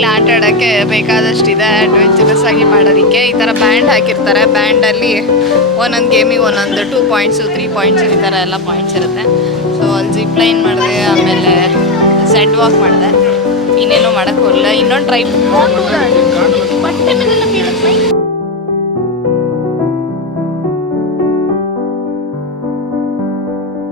ಇಲ್ಲ ಆಟ ಆಡೋಕ್ಕೆ ಬೇಕಾದಷ್ಟಿದೆ ಅಡ್ವೆಂಚರಸ್ ಆಗಿ ಮಾಡೋದಕ್ಕೆ. ಈ ಥರ ಬ್ಯಾಂಡ್ ಹಾಕಿರ್ತಾರೆ. ಬ್ಯಾಂಡಲ್ಲಿ ಒಂದೊಂದು ಗೇಮಿಗೆ ಒಂದೊಂದು ಟೂ ಪಾಯಿಂಟ್ಸು ತ್ರೀ ಪಾಯಿಂಟ್ಸು ಈ ಥರ ಎಲ್ಲ ಪಾಯಿಂಟ್ಸ್ ಇರುತ್ತೆ. ಸೊ ಅಲ್ಲಿ ಜಿಪ್ ಲೈನ್ ಮಾಡಿದೆ, ಆಮೇಲೆ ಸೆಟ್ ವಾಕ್ ಮಾಡಿದೆ. ಇನ್ನೇನು ಮಾಡೋಕ್ಕೆ ಹೋಗಲ್ಲ ಇನ್ನೊಂದು ಟ್ರೈ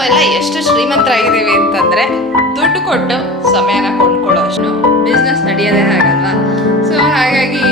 ನಾವೆಲ್ಲ ಎಷ್ಟು ಶ್ರೀಮಂತರಾಗಿದ್ದೀವಿ ಅಂತಂದ್ರೆ ದುಡ್ಡು ಕೊಟ್ಟು ಸಮಯನ ಕೊಂಡ್ಕೊಳ್ಳೋ ಅಷ್ಟು ಬಿಸ್ನೆಸ್ ನಡೆಯೋದೇ ಹಾಗಲ್ವಾ? ಸೊ ಹಾಗಾಗಿ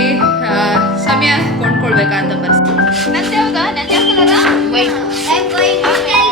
ಸಮಯ ಕೊಂಡ್ಕೊಳ್ಬೇಕಂತ ಪರಿಸ್ಥಿತಿ. ನಂದು ಯಾವಾಗ ನಂದು ಯಾವ ಕಲರ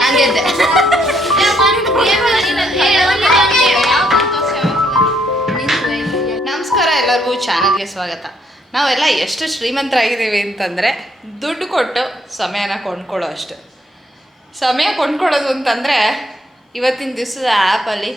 ನಂದಿದ್ದೆ ನಮಸ್ಕಾರ ಎಲ್ಲರಿಗೂ ಚಾನಲ್ಗೆ ಸ್ವಾಗತ. ನಾವೆಲ್ಲ ಎಷ್ಟು ಶ್ರೀಮಂತರಾಗಿದ್ದೀವಿ ಅಂತಂದರೆ ದುಡ್ಡು ಕೊಟ್ಟು ಸಮಯನ ಕೊಂಡ್ಕೊಳ್ಳೋ ಅಷ್ಟು ಸಮಯ ಕೊಂಡ್ಕೊಳ್ಳೋದು ಅಂತಂದರೆ ಇವತ್ತಿನ ದಿವಸದ ಆ್ಯಪಲ್ಲಿ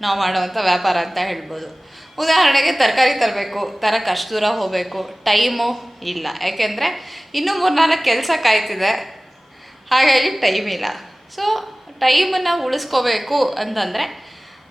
ನಾವು ಮಾಡುವಂಥ ವ್ಯಾಪಾರ ಅಂತ ಹೇಳ್ಬೋದು. ಉದಾಹರಣೆಗೆ ತರಕಾರಿ ತರಬೇಕು ತರಕ್ಕೆ ಅಷ್ಟು ದೂರ ಹೋಗಬೇಕು, ಟೈಮು ಇಲ್ಲ. ಯಾಕೆಂದರೆ ಇನ್ನೂ ಮೂರ್ನಾಲ್ಕು ಕೆಲಸ ಕಾಯ್ತಿದೆ. ಹಾಗಾಗಿ ಟೈಮ್ ಇಲ್ಲ. ಸೊ ಟೈಮನ್ನು ಉಳಿಸ್ಕೋಬೇಕು ಅಂತಂದರೆ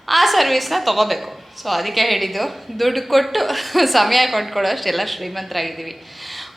ಆ ಸರ್ವಿಸ್ನ ತೊಗೋಬೇಕು. ಸೊ ಅದಕ್ಕೆ ಹೇಳಿದ್ದು, ದುಡ್ಡು ಕೊಟ್ಟು ಸಮಯ ಕೊಂಡ್ಕೊಳ್ಳೋ ಅಷ್ಟೆಲ್ಲ ಶ್ರೀಮಂತರಾಗಿದ್ದೀವಿ.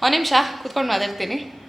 ಒಂದು ನಿಮಿಷ, ಕೂತ್ಕೊಂಡು ಮಾತಾಡ್ತೀನಿ.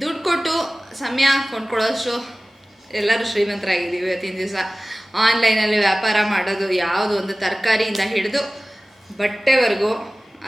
ದುಡ್ಡು ಕೊಟ್ಟು ಸಮಯ ಕೊಂಡ್ಕೊಳ್ಳೋಷ್ಟು ಎಲ್ಲರೂ ಶ್ರೀಮಂತರಾಗಿದ್ದೀವಿ ಇವತ್ತಿನ ದಿವಸ. ಆನ್ಲೈನಲ್ಲಿ ವ್ಯಾಪಾರ ಮಾಡೋದು, ಯಾವುದು ಒಂದು ತರಕಾರಿಯಿಂದ ಹಿಡಿದು ಬಟ್ಟೆವರೆಗೂ.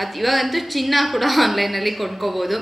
ಅದು ಇವಾಗಂತೂ ಚಿನ್ನ ಕೂಡ ಆನ್ಲೈನಲ್ಲಿ ಕೊಂಡ್ಕೋಬೋದು.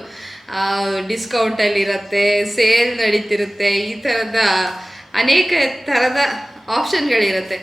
ಡಿಸ್ಕೌಂಟಲ್ಲಿರುತ್ತೆ, ಸೇಲ್ ನಡೀತಿರುತ್ತೆ, ಈ ಥರದ ಅನೇಕ ಥರದ ಆಪ್ಷನ್ಗಳಿರುತ್ತೆ.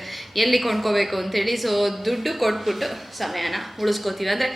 ಎಲ್ಲಿ ಕೊಂಡ್ಕೋಬೇಕು ಅಂತೇಳಿ, ಸೊ ದುಡ್ಡು ಕೊಟ್ಬಿಟ್ಟು ಸಮಯನ ಉಳಿಸ್ಕೋತೀವಿ. ಅಂದರೆ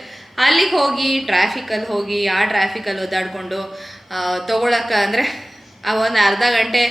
ಅಲ್ಲಿಗೆ ಹೋಗಿ, ಟ್ರಾಫಿಕಲ್ಲಿ ಹೋಗಿ, ಆ ಟ್ರಾಫಿಕಲ್ಲಿ ಒದ್ದಾಡಿಕೊಂಡು ತೊಗೊಳಕ್ಕೆ ಅಂದರೆ ಆ ಒಂದು ಅರ್ಧ ಗಂಟೆ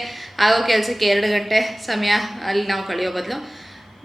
ಆಗೋ ಕೆಲಸಕ್ಕೆ ಎರಡು ಗಂಟೆ ಸಮಯ ಅಲ್ಲಿ ನಾವು ಕಳೆಯೋ ಬದಲು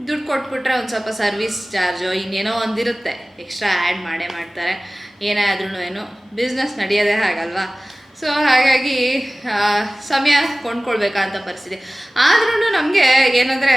ದುಡ್ಡು ಕೊಟ್ಬಿಟ್ರೆ ಒಂದು ಸ್ವಲ್ಪ ಸರ್ವಿಸ್ ಚಾರ್ಜು ಇನ್ನೇನೋ ಒಂದಿರುತ್ತೆ. ಎಕ್ಸ್ಟ್ರಾ ಆ್ಯಡ್ ಮಾಡೇ ಮಾಡ್ತಾರೆ. ಏನೇ ಆದ್ರೂ ಏನು ಬಿಸ್ನೆಸ್ ನಡೆಯೋದೇ ಹಾಗಲ್ವಾ? ಸೊ ಹಾಗಾಗಿ ಸಮಯ ಕೊಂಡ್ಕೊಳ್ಬೇಕಂತ ಪರಿಸ್ಥಿತಿ. ಆದ್ರೂ ನಮಗೆ ಏನಂದರೆ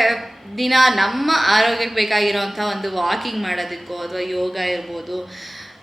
ದಿನ ನಮ್ಮ ಆರೋಗ್ಯಕ್ಕೆ ಬೇಕಾಗಿರೋವಂಥ ಒಂದು ವಾಕಿಂಗ್ ಮಾಡೋದಕ್ಕೋ ಅಥವಾ ಯೋಗ ಇರ್ಬೋದು,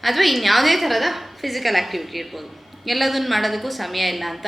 ಅಥವಾ ಇನ್ಯಾವುದೇ ಥರದ ಫಿಸಿಕಲ್ ಆ್ಯಕ್ಟಿವಿಟಿ ಇರ್ಬೋದು. ಎಲ್ಲದನ್ನು ಮಾಡೋದಕ್ಕೂ ಸಮಯ ಇಲ್ಲ ಅಂತ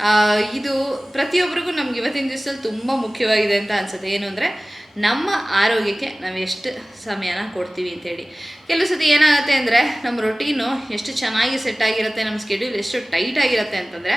ಆ, ಇದು ಪ್ರತಿಯೊಬ್ಬರಿಗೂ ನಮ್ಗೆ ಇವತ್ತಿನ ದಿವಸದಲ್ಲಿ ತುಂಬ ಮುಖ್ಯವಾಗಿದೆ ಅಂತ ಅನಿಸುತ್ತೆ. ಏನು ಅಂದರೆ ನಮ್ಮ ಆರೋಗ್ಯಕ್ಕೆ ನಾವು ಎಷ್ಟು ಸಮಯನ ಕೊಡ್ತೀವಿ ಅಂತೇಳಿ. ಕೆಲವು ಸತಿ ಏನಾಗುತ್ತೆ ಅಂದರೆ ನಮ್ಮ ರೊಟೀನು ಎಷ್ಟು ಚೆನ್ನಾಗಿ ಸೆಟ್ ಆಗಿರುತ್ತೆ ನಮ್ಮ ಸ್ಕೆಡ್ಯೂಲ್ ಎಷ್ಟು ಟೈಟ್ ಆಗಿರುತ್ತೆ ಅಂತಂದರೆ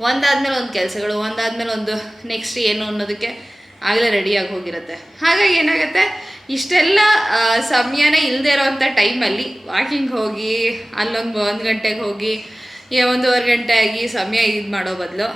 ಒಂದಾದ್ಮೇಲೆ ಒಂದು ಕೆಲಸಗಳು ಒಂದಾದ್ಮೇಲೆ ಒಂದು ನೆಕ್ಸ್ಟ್ ಏನು ಅನ್ನೋದಕ್ಕೆ ಆಗಲೇ ರೆಡಿಯಾಗಿ ಹೋಗಿರುತ್ತೆ. ಹಾಗಾಗಿ ಏನಾಗುತ್ತೆ? ಇಷ್ಟೆಲ್ಲ ಸಮಯನೇ ಇಲ್ಲದೆ ಇರೋವಂಥ ಟೈಮಲ್ಲಿ ವಾಕಿಂಗ್ ಹೋಗಿ, ಅಲ್ಲೊಂದು ಒಂದು ಗಂಟೆಗೆ ಹೋಗಿ ಒಂದೂವರೆ ಗಂಟೆ ಆಗಿ ಸಮಯ ಇದು ಮಾಡೋ ಬದಲು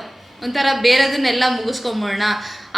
ಒಂಥರ ಬೇರೆದನ್ನೆಲ್ಲ ಮುಗಿಸ್ಕೊಂಬೋಣ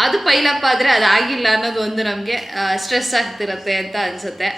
ಅದು ಪೈಲಪ್ ಆದರೆ ಅದಾಗಿಲ್ಲ ಅನ್ನೋದು ಒಂದು ನಮಗೆ ಸ್ಟ್ರೆಸ್ ಆಗ್ತಿರತ್ತೆ ಅಂತ ಅನಿಸುತ್ತೆ.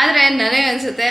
ಆದರೆ ನನಗೆ ಅನಿಸುತ್ತೆ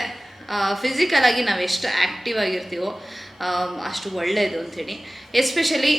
ಫಿಸಿಕಲಾಗಿ ನಾವು ಎಷ್ಟು ಆ್ಯಕ್ಟಿವ್ ಆಗಿರ್ತೀವೋ ಅಷ್ಟು ಒಳ್ಳೆಯದು ಅಂಥೇಳಿ ಎಸ್ಪೆಷಲಿ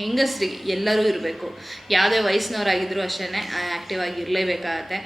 ಹೆಂಗಸ್ರಿಗೆ ಎಲ್ಲರೂ ಇರಬೇಕು. ಯಾವುದೇ ವಯಸ್ಸಿನವರಾಗಿದ್ದರೂ ಅಷ್ಟೇ ಆ್ಯಕ್ಟಿವ್ ಆಗಿ ಇರಲೇಬೇಕಾಗತ್ತೆ.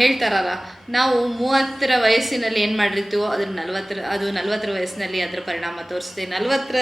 ಹೇಳ್ತಾರಲ್ಲ, ನಾವು ಮೂವತ್ತರ ವಯಸ್ಸಿನಲ್ಲಿ ಏನು ಮಾಡಿರ್ತೀವೋ ಅದ್ರ ನಲ್ವತ್ತರ, ಅದು ನಲ್ವತ್ತರ ವಯಸ್ಸಿನಲ್ಲಿ ಅದರ ಪರಿಣಾಮ ತೋರಿಸುತ್ತೆ. ನಲ್ವತ್ತರ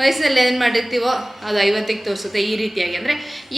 ವಯಸ್ಸಿನಲ್ಲಿ ಏನು ಮಾಡಿರ್ತೀವೋ ಅದು ಐವತ್ತಿಗೆ ತೋರಿಸುತ್ತೆ ಈ ರೀತಿಯಾಗಿ. ಅಂದರೆ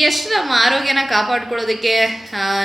ಎಷ್ಟು ನಮ್ಮ ಆರೋಗ್ಯನ ಕಾಪಾಡ್ಕೊಳ್ಳೋದಕ್ಕೆ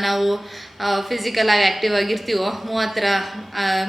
ನಾವು ಫಿಸಿಕಲಾಗಿ ಆ್ಯಕ್ಟಿವ್ ಆಗಿರ್ತೀವೋ, ಮೂವತ್ತರ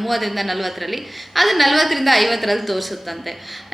ಮೂವತ್ತರಿಂದ ನಲ್ವತ್ತರಲ್ಲಿ, ಅದು ನಲ್ವತ್ತರಿಂದ ಐವತ್ತರಲ್ಲಿ ತೋರಿಸುತ್ತಂತೆ.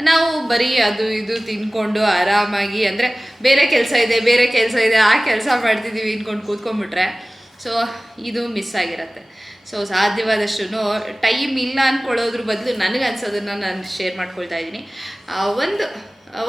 ನಾವು ಬರೀ ಅದು ಇದು ತಿನ್ಕೊಂಡು ಆರಾಮಾಗಿ, ಅಂದರೆ ಬೇರೆ ಕೆಲಸ ಇದೆ, ಬೇರೆ ಕೆಲಸ ಇದೆ, ಆ ಕೆಲಸ ಮಾಡ್ತಿದ್ದೀವಿ ಅಂದ್ಕೊಂಡು ಕೂತ್ಕೊಂಡ್ಬಿಟ್ರೆ ಸೊ ಇದು ಮಿಸ್ ಆಗಿರುತ್ತೆ. ಸೊ ಸಾಧ್ಯವಾದಷ್ಟು ಟೈಮ್ ಇಲ್ಲ ಅಂದ್ಕೊಳ್ಳೋದ್ರ ಬದಲು ನನಗೆ ಅನ್ಸೋದನ್ನು ನಾನು ಶೇರ್ ಮಾಡ್ಕೊಳ್ತಾ ಇದ್ದೀನಿ. ಒಂದು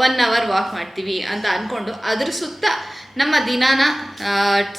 ಒನ್ ಅವರ್ ವಾಕ್ ಮಾಡ್ತೀವಿ ಅಂತ ಅಂದ್ಕೊಂಡು ಅದ್ರ ಸುತ್ತ ನಮ್ಮ ದಿನಾನ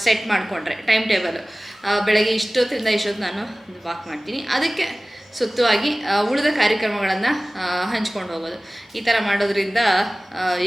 ಸೆಟ್ ಮಾಡಿಕೊಂಡ್ರೆ ಟೈಮ್ ಟೇಬಲು ಬೆಳಗ್ಗೆ ಇಷ್ಟೊತ್ತಿಂದ ಇಷ್ಟೊತ್ತು ನಾನು ವಾಕ್ ಮಾಡ್ತೀನಿ. ಅದಕ್ಕೆ ಸುತ್ತವಾಗಿ ಉಳಿದ ಕಾರ್ಯಕ್ರಮಗಳನ್ನು ಹಂಚ್ಕೊಂಡು ಹೋಗೋದು. ಈ ಥರ ಮಾಡೋದ್ರಿಂದ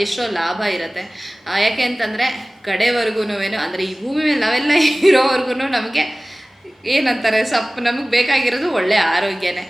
ಎಷ್ಟೋ ಲಾಭ ಇರುತ್ತೆ. ಯಾಕೆ ಅಂತಂದರೆ ಕಡೆವರೆಗೂ ಏನು ಅಂದರೆ ಈ ಭೂಮಿ ಮೇಲೆ ನಾವೆಲ್ಲ ಇರೋವರೆಗೂ ನಮಗೆ ಏನಂತಾರೆ, ಸಪ್, ನಮಗೆ ಬೇಕಾಗಿರೋದು ಒಳ್ಳೆ ಆರೋಗ್ಯನೇ.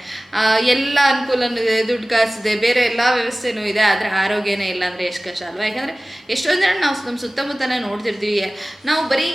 ಎಲ್ಲ ಅನುಕೂಲನೂ ಇದೆ, ದುಡ್ಡು ಕಾಸಿದೆ ಬೇರೆ ಎಲ್ಲ ವ್ಯವಸ್ಥೆನೂ ಇದೆ, ಆದರೆ ಆರೋಗ್ಯನೇ ಇಲ್ಲ ಅಂದರೆ ಎಷ್ಟು ಕಷ್ಟ ಅಲ್ವಾ? ಯಾಕಂದರೆ ಎಷ್ಟೊಂದು ಜನ ನಾವು ನಮ್ಮ ಸುತ್ತಮುತ್ತನೇ ನೋಡ್ತಿರ್ತೀವಿ. ನಾವು ಬರೀ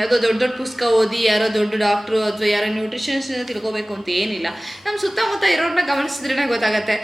ಯಾವುದೋ ದೊಡ್ಡ ದೊಡ್ಡ ಪುಸ್ತಕ ಓದಿ, ಯಾರೋ ದೊಡ್ಡ ಡಾಕ್ಟ್ರು ಅಥವಾ ಯಾರೋ ನ್ಯೂಟ್ರಿಷನ್ಸ್ನ ತಿಳ್ಕೋಬೇಕು ಅಂತ ಏನಿಲ್ಲ. ನಮ್ಮ ಸುತ್ತಮುತ್ತ ಇರೋರನ್ನ ಗಮನಿಸಿದ್ರೇ ಗೊತ್ತಾಗತ್ತೆ.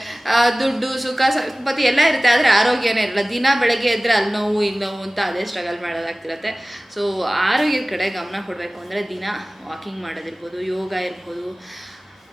ದುಡ್ಡು, ಸುಖ, ಸಂಪತ್ತಿ ಎಲ್ಲ ಇರುತ್ತೆ, ಆದರೆ ಆರೋಗ್ಯನೇ ಇರಲ್ಲ ದಿನ ಬೆಳಗ್ಗೆ ಎದ್ದರೆ ಅಲ್ಲಿ ನೋವು ಇಲ್ಲಿ ನೋವು ಅಂತ ಅದೇ ಸ್ಟ್ರಗಲ್ ಮಾಡೋದಾಗ್ತಿರತ್ತೆ. ಸೊ ಆರೋಗ್ಯದ ಕಡೆ ಗಮನ ಕೊಡಬೇಕು ಅಂದರೆ ದಿನ ವಾಕಿಂಗ್ ಮಾಡೋದಿರ್ಬೋದು, ಯೋಗ ಇರ್ಬೋದು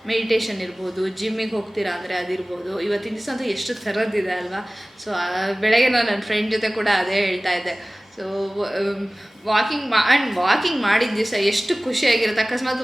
ಮೆಡಿಟೇಷನ್ ಇರ್ಬೋದು ಜಿಮ್ಮಿಗೆ ಹೋಗ್ತೀರಾ ಅಂದರೆ ಅದಿರ್ಬೋದು. ಇವತ್ತಿನ ದಿವಸ ಅಂತೂ ಎಷ್ಟು ಥರದ್ದಿದೆ ಅಲ್ವಾ? ಸೊ ಬೆಳಗ್ಗೆ ನಾನು ನನ್ನ ಫ್ರೆಂಡ್ ಜೊತೆ ಕೂಡ ಅದೇ ಹೇಳ್ತಾ ಇದ್ದೆ. ಸೊ ವಾಕಿಂಗ್ ಮಾ ಆ್ಯಂಡ್ ವಾಕಿಂಗ್ ಮಾಡಿದ ದಿವಸ ಎಷ್ಟು ಖುಷಿಯಾಗಿರುತ್ತೆ. ಅಕಸ್ಮಾತ್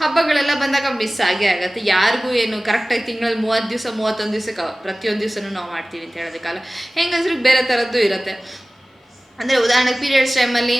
ಹಬ್ಬಗಳೆಲ್ಲ ಬಂದಾಗ ಮಿಸ್ ಆಗೇ ಆಗುತ್ತೆ. ಯಾರಿಗೂ ಏನು ಕರೆಕ್ಟಾಗಿ ತಿಂಗಳಲ್ಲಿ ಮೂವತ್ತು ದಿವಸ, ಮೂವತ್ತೊಂದು ದಿವಸಕ್ಕೆ ಪ್ರತಿಯೊಂದು ದಿವಸನೂ ನಾವು ಮಾಡ್ತೀವಿ ಅಂತ ಹೇಳೋದಕ್ಕಲ್ಲ. ಹೆಂಗಸ್ರಿಗೆ ಬೇರೆ ಥರದ್ದು ಇರುತ್ತೆ. ಅಂದರೆ ಉದಾಹರಣೆಗೆ ಪೀರಿಯಡ್ಸ್ ಟೈಮಲ್ಲಿ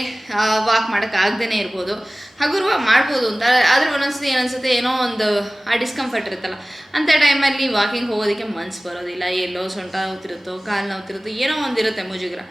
ವಾಕ್ ಮಾಡೋಕ್ಕಾಗ್ದೇ ಇರ್ಬೋದು. ಹಗುರವಾಗಿ ಮಾಡ್ಬೋದು ಅಂತ, ಆದರೆ ಒಂದೊಂದ್ಸತಿ ಏನನ್ಸುತ್ತೆ ಏನೋ ಒಂದು, ಆ ಡಿಸ್ಕಂಫರ್ಟ್ ಇರುತ್ತಲ್ಲ ಅಂಥ ಟೈಮಲ್ಲಿ ವಾಕಿಂಗ್ ಹೋಗೋದಕ್ಕೆ ಮನ್ಸು ಬರೋದಿಲ್ಲ. ಎಲ್ಲೋ ಸೊಂಟ ನೋವ್ತಿರುತ್ತೋ, ಕಾಲು ನೋವ್ತಿರುತ್ತೋ, ಏನೋ ಒಂದಿರುತ್ತೆ ಮುಜುಗರ.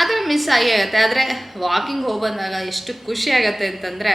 ಆದರೆ ಮಿಸ್ ಆಗೇ ಆಗುತ್ತೆ. ಆದರೆ ವಾಕಿಂಗ್ ಹೋಗಿ ಬಂದಾಗ ಎಷ್ಟು ಖುಷಿ ಆಗುತ್ತೆ ಅಂತಂದರೆ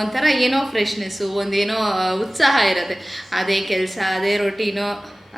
ಒಂಥರ ಏನೋ ಫ್ರೆಶ್ನೆಸ್ಸು ಒಂದೇನೋ ಉತ್ಸಾಹ ಇರುತ್ತೆ. ಅದೇ ಕೆಲಸ, ಅದೇ ರೊಟೀನು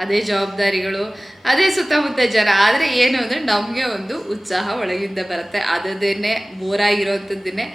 ಅದೇ ಜವಾಬ್ದಾರಿಗಳು, ಅದೇ ಸುತ್ತಮುತ್ತ ಜನ. ಆದರೆ ಏನು ಅಂದರೆ ನಮಗೆ ಒಂದು ಉತ್ಸಾಹ ಒಳಗಿಂದ ಬರುತ್ತೆ. ಅದನ್ನೇ ಬೋರಾಗಿರೋಂಥದ್ದನ್ನೇ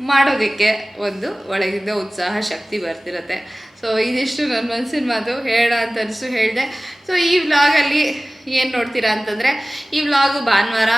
ಮಾಡೋದಕ್ಕೆ ಒಂದು ಒಳಗಿಂದ ಉತ್ಸಾಹ ಶಕ್ತಿ ಬರ್ತಿರುತ್ತೆ. ಸೊ ಇದಿಷ್ಟು ನನ್ನ ಮನಸ್ಸಿನ ಮಾತು. ಹೇಳ ಅಂತ ಅನಿಸು, ಹೇಳಿದೆ. ಸೊ ಈ ವ್ಲಾಗಲ್ಲಿ ಏನು ನೋಡ್ತೀರಾ ಅಂತಂದರೆ, ಈ ವ್ಲಾಗು ಭಾನುವಾರ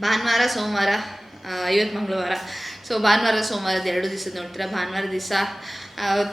ಭಾನುವಾರ, ಸೋಮವಾರ ಇವತ್ತು ಮಂಗಳವಾರ. ಸೊ ಭಾನುವಾರ ಸೋಮವಾರದ ಎರಡು ದಿವಸ ನೋಡ್ತೀರಾ ಭಾನುವಾರ ದಿವಸ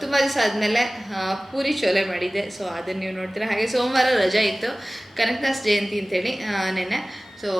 ತುಂಬ ದಿವಸ ಆದಮೇಲೆ ಪೂರಿ ಚೋಲೆ ಮಾಡಿದ್ದೆ. ಸೊ ಅದನ್ನು ನೀವು ನೋಡ್ತೀರಾ. ಹಾಗೆ ಸೋಮವಾರ ರಜಾ ಇತ್ತು. ಕನಕದಾಸ್ ಜಯಂತಿ ಅಂತೇಳಿ ನೆನೆ ನೆನ್ನೆ. ಸೊ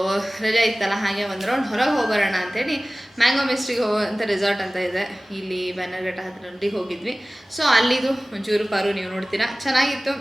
ರಜಾ ಇತ್ತಲ್ಲ, ಹಾಗೆ ಒಂದು ರೌಂಡ್ ಹೊರಗೆ ಹೋಗೋಣ ಅಂತೇಳಿ ಮ್ಯಾಂಗೋ ಮಿಸ್ಟ್ರಿಗೆ ಹೋಗುವಂಥ ರೆಸಾರ್ಟ್ ಅಂತ ಇದೆ. ಇಲ್ಲಿ ಬ್ಯಾನರ್ಘಟ್ಟ ಹತ್ರ ಹೋಗಿದ್ವಿ. ಸೊ ಅಲ್ಲಿದು ಒಂಚೂರು ಪಾರು ನೀವು ನೋಡ್ತೀರಾ. ಚೆನ್ನಾಗಿತ್ತು.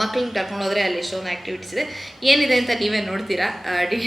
ಮಕ್ಳನ್ನ ಕರ್ಕೊಂಡು ಅಲ್ಲಿ ಎಷ್ಟೊಂದು ಆ್ಯಕ್ಟಿವಿಟೀಸ್ ಇದೆ. ಏನಿದೆ ಅಂತ ನೀವೇ ನೋಡ್ತೀರಾ? ಡಿ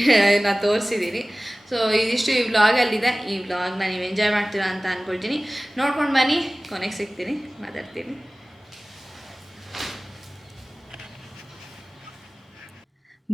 ನಾನು ತೋರಿಸಿದ್ದೀನಿ ಸೊ ಇದಿಷ್ಟು ಈ ವ್ಲಾಗಲ್ಲಿದೆ ಈ ವ್ಲಾಗ್ನ ನೀವು ಎಂಜಾಯ್ ಮಾಡ್ತೀರಾ ಅಂತ ಅಂದ್ಕೊಳ್ತೀನಿ ನೋಡ್ಕೊಂಡು ಬನ್ನಿ. ಕೊನೆಗೆ ಸಿಗ್ತೀನಿ. ಮಾತಾಡ್ತೀನಿ.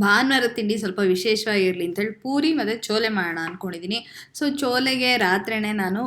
ಭಾನುವಾರ ತಿಂಡಿ ಸ್ವಲ್ಪ ವಿಶೇಷವಾಗಿರಲಿ ಅಂತೇಳಿ ಪೂರಿ ಮತ್ತು ಚೋಲೆ ಮಾಡೋಣ ಅಂದ್ಕೊಂಡಿದ್ದೀನಿ ಸೊ ಚೋಲೆಗೆ ರಾತ್ರಿನೇ ನಾನು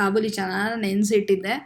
ಕಾಬೂಲಿ ಚೆನ್ನಾಗಿ ನೆನೆಸಿಟ್ಟಿದ್ದೆ.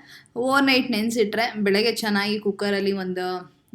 ಓವರ್ ನೈಟ್ ನೆನೆಸಿಟ್ರೆ ಬೆಳಗ್ಗೆ ಚೆನ್ನಾಗಿ ಕುಕ್ಕರಲ್ಲಿ ಒಂದು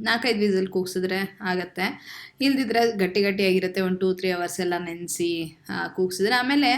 ನಾಲ್ಕೈದು ವಿಸಲ್ ಕೂಗ್ಸಿದ್ರೆ ಆಗತ್ತೆ. ಇಲ್ದಿದ್ರೆ ಗಟ್ಟಿ ಗಟ್ಟಿಯಾಗಿರುತ್ತೆ ಒಂದು ಟೂ ತ್ರೀ ಅವರ್ಸ್ ಎಲ್ಲ ನೆನೆಸಿ ಕೂಗ್ಸಿದ್ರೆ. ಆಮೇಲೆ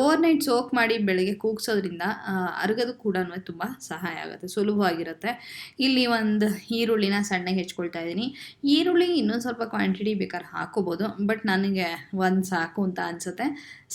ಓವರ್ ನೈಟ್ ಸೋಕ್ ಮಾಡಿ ಬೆಳಗ್ಗೆ ಕೂಗ್ಸೋದ್ರಿಂದ ಅರಗೋದು ಕೂಡ ತುಂಬ ಸಹಾಯ ಆಗುತ್ತೆ, ಸುಲಭವಾಗಿರುತ್ತೆ. ಇಲ್ಲಿ ಒಂದು ಈರುಳ್ಳಿನ ಸಣ್ಣಗೆ ಹೆಚ್ಕೊಳ್ತಾ ಇದ್ದೀನಿ. ಈರುಳ್ಳಿ ಇನ್ನೊಂದು ಸ್ವಲ್ಪ ಕ್ವಾಂಟಿಟಿ ಬೇಕಾದ್ರೆ ಹಾಕೋಬೋದು, ಬಟ್ ನನಗೆ ಒಂದು ಸಾಕು ಅಂತ ಅನಿಸುತ್ತೆ.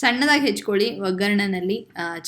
ಸಣ್ಣದಾಗಿ ಹೆಚ್ಕೊಳ್ಳಿ ಒಗ್ಗರಣೆಯಲ್ಲಿ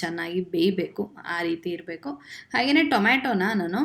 ಚೆನ್ನಾಗಿ ಬೇಯಬೇಕು, ಆ ರೀತಿ ಇರಬೇಕು. ಹಾಗೆಯೇ ಟೊಮ್ಯಾಟೊನ ನಾನು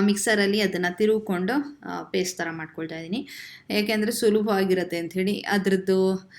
ಮಿಕ್ಸರಲ್ಲಿ ಅದನ್ನು ತಿರುಗಿಕೊಂಡು ಪೇಸ್ಟ್ ಥರ ಮಾಡ್ಕೊಳ್ತಾ ಇದ್ದೀನಿ. ಏಕೆಂದರೆ ಸುಲಭವಾಗಿರುತ್ತೆ ಅಂಥೇಳಿ ಅದರದ್ದು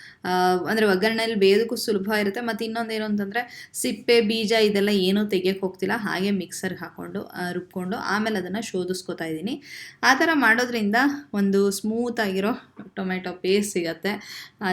ಅಂದರೆ ಒಗ್ಗರಣೆಯಲ್ಲಿ ಬೇಯೋದಕ್ಕೂ ಸುಲಭ ಇರುತ್ತೆ. ಮತ್ತು ಇನ್ನೊಂದು ಅಂತಂದರೆ ಸಿಪ್ಪೆ, ಬೀಜ ಇದೆಲ್ಲ ಏನೂ ತೆಗಿಯೋಕ್ಕೆ ಹೋಗ್ತಿಲ್ಲ. ಹಾಗೆ ಮಿಕ್ಸರ್ಗೆ ಹಾಕ್ಕೊಂಡು ರುಬ್ಕೊಂಡು ಆಮೇಲೆ ಅದನ್ನು ಶೋಧಿಸ್ಕೊತಾ ಇದ್ದೀನಿ. ಆ ಥರ ಮಾಡೋದ್ರಿಂದ ಒಂದು ಸ್ಮೂತ್ ಆಗಿರೋ ಟೊಮೆಟೊ ಪೇಸ್ಟ್ ಸಿಗತ್ತೆ.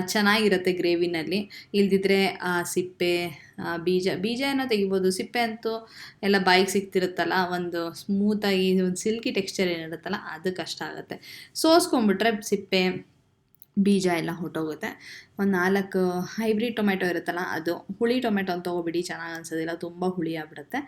ಚೆನ್ನಾಗಿರುತ್ತೆ ಗ್ರೇವಿನಲ್ಲಿ ಇಲ್ದಿದ್ರೆ, ಆ, ಸಿಪ್ಪೆ ಬೀಜ ಬೀಜ ಏನೋ ತೆಗಿಬೋದು. ಸಿಪ್ಪೆ ಅಂತೂ ಎಲ್ಲ ಬಾಯಿಗೆ ಸಿಗ್ತಿರುತ್ತಲ್ಲ, ಒಂದು ಸ್ಮೂತಾಗಿ ಒಂದು ಸಿಲ್ಕಿ ಟೆಕ್ಸ್ಚರ್ ಏನಿರುತ್ತಲ್ಲ, ಅದು ಕಷ್ಟ ಆಗುತ್ತೆ. ಸೋಸ್ಕೊಂಡ್ಬಿಟ್ರೆ ಸಿಪ್ಪೆ, ಬೀಜ ಎಲ್ಲ ಹೊಟ್ಟೋಗುತ್ತೆ ಒಂದು ನಾಲ್ಕು ಹೈಬ್ರಿಡ್ ಟೊಮೆಟೊ ಇರುತ್ತಲ್ಲ, ಅದು ಹುಳಿ ಟೊಮೆಟೊ ಅಂತ ತೊಗೊಬಿಡಿ, ಚೆನ್ನಾಗಿ ಅನ್ಸೋದಿಲ್ಲ, ತುಂಬ ಹುಳಿ ಆಗ್ಬಿಡುತ್ತೆ.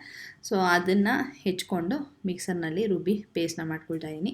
ಸೊ, ಅದನ್ನು ಹೆಚ್ಕೊಂಡು ಮಿಕ್ಸರ್ನಲ್ಲಿ ರುಬ್ಬಿ ಪೇಸ್ಟ್ನ ಮಾಡ್ಕೊಳ್ತಾ ಇದ್ದೀನಿ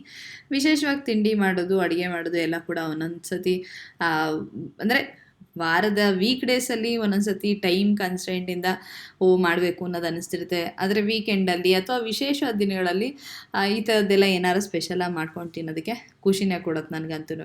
ವಿಶೇಷವಾಗಿ ತಿಂಡಿ ಮಾಡೋದು, ಅಡುಗೆ ಮಾಡೋದು ಎಲ್ಲ ಕೂಡ ಒಂದೊಂದು ಸತಿ ಅಂದರೆ ವಾರದ ವೀಕ್ ಡೇಸಲ್ಲಿ ಒಂದೊಂದು ಸತಿ ಟೈಮ್ ಕನ್ಸ್ಟೆಂಟಿಂದ ಓ, ಮಾಡಬೇಕು ಅನ್ನೋದು ಅನ್ನಿಸ್ತಿರುತ್ತೆ. ಆದರೆ ವೀಕೆಂಡಲ್ಲಿ ಅಥವಾ ವಿಶೇಷ ದಿನಗಳಲ್ಲಿ ಈ ಥರದ್ದೆಲ್ಲ ಏನಾರು ಸ್ಪೆಷಲಾಗಿ ಮಾಡ್ಕೊಂಡು ತಿನ್ನೋದಕ್ಕೆ ಖುಷಿನೇ ಕೊಡುತ್ತೆ ನನಗಂತೂ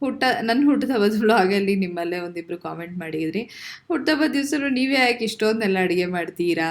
ಹುಟ್ಟ ನನ್ನ ಹುಟ್ಟದ ಬದಲು ಆಗಲಿ ನಿಮ್ಮಲ್ಲೇ ಒಂದಿಬ್ಬರು ಕಾಮೆಂಟ್ ಮಾಡಿದ್ರಿ. ಹುಟ್ಟಿದ ಹಬ್ಬದ ದಿವಸ ನೀವೇ ಯಾಕೆ ಇಷ್ಟೊಂದೆಲ್ಲ ಅಡುಗೆ ಮಾಡ್ತೀರಾ?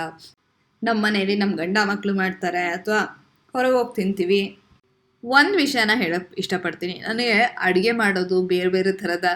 ನಮ್ಮ ಮನೆಯಲ್ಲಿ ನಮ್ಮ ಗಂಡ ಮಕ್ಕಳು ಮಾಡ್ತಾರೆ ಅಥವಾ ಹೊರಗೆ ಹೋಗಿ ತಿಂತೀವಿ. ಒಂದು ವಿಷಯನ ಹೇಳೋಕ್ಕೆ ಇಷ್ಟಪಡ್ತೀನಿ. ನನಗೆ ಅಡುಗೆ ಮಾಡೋದು ಬೇರೆ ಬೇರೆ ಥರದ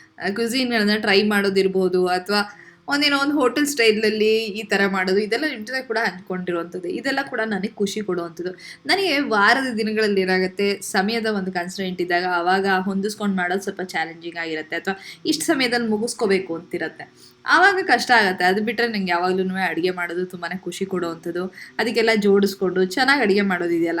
ಕ್ಯುಸೀನ್ಗಳನ್ನ ಟ್ರೈ ಮಾಡೋದಿರ್ಬೋದು ಅಥವಾ ಒಂದೇನೋ ಒಂದು ಹೋಟೆಲ್ ಸ್ಟೈಲಲ್ಲಿ ಈ ಥರ ಮಾಡೋದು, ಇದೆಲ್ಲ ನಿಮ್ಮ ಕೂಡ ಹಂಚ್ಕೊಂಡಿರುವಂಥದ್ದು. ಇದೆಲ್ಲ ಕೂಡ ನನಗೆ ಖುಷಿ ಕೊಡುವಂಥದ್ದು. ನನಗೆ ವಾರದ ದಿನಗಳಲ್ಲಿ ಏನಾಗುತ್ತೆ, ಸಮಯದ ಒಂದು ಕನ್ಸ್ಟೆಂಟ್ ಇದ್ದಾಗ ಆವಾಗ ಹೊಂದಿಸ್ಕೊಂಡು ಮಾಡೋದು ಸ್ವಲ್ಪ ಚಾಲೆಂಜಿಂಗ್ ಆಗಿರುತ್ತೆ ಅಥವಾ ಇಷ್ಟು ಸಮಯದಲ್ಲಿ ಮುಗಿಸ್ಕೋಬೇಕು ಅಂತಿರುತ್ತೆ. ಆವಾಗ ಕಷ್ಟ ಆಗುತ್ತೆ. ಅದು ಬಿಟ್ಟರೆ ನಂಗೆ ಯಾವಾಗಲೂ ಅಡುಗೆ ಮಾಡೋದು ತುಂಬಾ ಖುಷಿ ಕೊಡುವಂಥದ್ದು. ಅದಕ್ಕೆಲ್ಲ ಜೋಡಿಸ್ಕೊಂಡು ಚೆನ್ನಾಗಿ ಅಡುಗೆ ಮಾಡೋದಿದೆಯಲ್ಲ?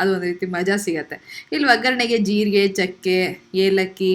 ಅದು ಒಂದು ರೀತಿ ಮಜಾ ಸಿಗತ್ತೆ. ಇಲ್ಲಿ ಒಗ್ಗರಣೆಗೆ ಜೀರಿಗೆ, ಚಕ್ಕೆ, ಏಲಕ್ಕಿ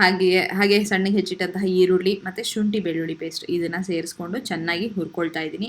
ಹಾಗೆಯೇ ಹಾಗೆ ಸಣ್ಣಗೆ ಹೆಚ್ಚಿಟ್ಟಂತಹ ಈರುಳ್ಳಿ ಮತ್ತು ಶುಂಠಿ ಬೆಳ್ಳುಳ್ಳಿ ಪೇಸ್ಟ್ ಇದನ್ನು ಸೇರಿಸ್ಕೊಂಡು ಚೆನ್ನಾಗಿ ಹುರ್ಕೊಳ್ತಾ ಇದ್ದೀನಿ.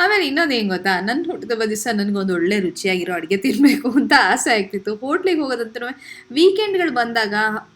ಆಮೇಲೆ ಇನ್ನೊಂದು ಏನು ಗೊತ್ತಾ ನನ್ನ ಹುಟ್ಟಿದ ದಿವಸ ನನಗೊಂದು ಒಳ್ಳೆ ರುಚಿಯಾಗಿರೋ ಅಡುಗೆ ತಿನ್ನಬೇಕು ಅಂತ ಆಸೆ ಆಗ್ತಿತ್ತು. ಹೋಟ್ಲಿಗೆ ಹೋಗೋದಂತೂ ವೀಕೆಂಡ್ಗಳು ಬಂದಾಗ,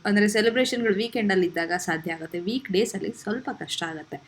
ಅಂದರೆ ಸೆಲೆಬ್ರೇಷನ್ಗಳು ವೀಕೆಂಡಲ್ಲಿ ಇದ್ದಾಗ ಸಾಧ್ಯ ಆಗುತ್ತೆ. ವೀಕ್ ಡೇಸಲ್ಲಿ ಸ್ವಲ್ಪ ಕಷ್ಟ ಆಗುತ್ತೆ.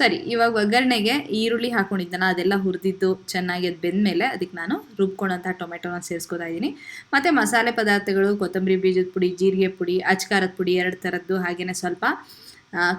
ಸರಿ, ಇವಾಗ ಒಗ್ಗರಣೆಗೆ ಈರುಳ್ಳಿ ಹಾಕೊಂಡಿದ್ದನ, ಅದೆಲ್ಲ ಹುರಿದಿದ್ದು, ಚೆನ್ನಾಗಿ ಅದು ಬೆಂದಮೇಲೆ ಅದಕ್ಕೆ ನಾನು ರುಬ್ಕೊಂಡಂಥ ಟೊಮೆಟೊನ ಸೇರಿಸ್ಕೊತಾ ಇದ್ದೀನಿ ಮತ್ತು ಮಸಾಲೆ ಪದಾರ್ಥಗಳು, ಕೊತ್ತಂಬರಿ ಬೀಜದ ಪುಡಿ, ಜೀರಿಗೆ ಪುಡಿ, ಅಚ್ಕಾರದ ಪುಡಿ ಎರಡು ಥರದ್ದು ಹಾಗೆಯೇ ಸ್ವಲ್ಪ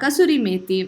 ಕಸೂರಿ ಮೇಥಿ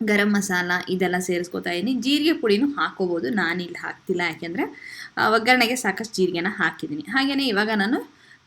ಗರಂ ಮಸಾಲ ಇದೆಲ್ಲ ಸೇರಿಸ್ಕೊತಾ ಇದ್ದೀನಿ ಜೀರಿಗೆ ಪುಡಿನೂ ಹಾಕೋಬೋದು ನಾನಿಲ್ಲಿ ಹಾಕ್ತಿಲ್ಲ ಯಾಕೆಂದರೆ ಒಗ್ಗರಣೆಗೆ ಸಾಕಷ್ಟು ಜೀರಿಗೆನ ಹಾಕಿದ್ದೀನಿ. ಹಾಗೆಯೇ ಇವಾಗ ನಾನು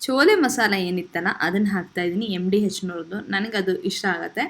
ಚೋಲೆ ಮಸಾಲ ಏನಿತ್ತಲ್ಲ, ಅದನ್ನು ಹಾಕ್ತಾ ಇದ್ದೀನಿ ಎಂ ಡಿ ಹೆಚ್ನವ್ರದ್ದು ನನಗದು ಇಷ್ಟ ಆಗುತ್ತೆ.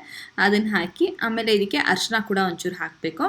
ಅದನ್ನು ಹಾಕಿ, ಆಮೇಲೆ ಇದಕ್ಕೆ ಅರ್ಶಿನ ಕೂಡ ಒಂಚೂರು ಹಾಕಬೇಕು.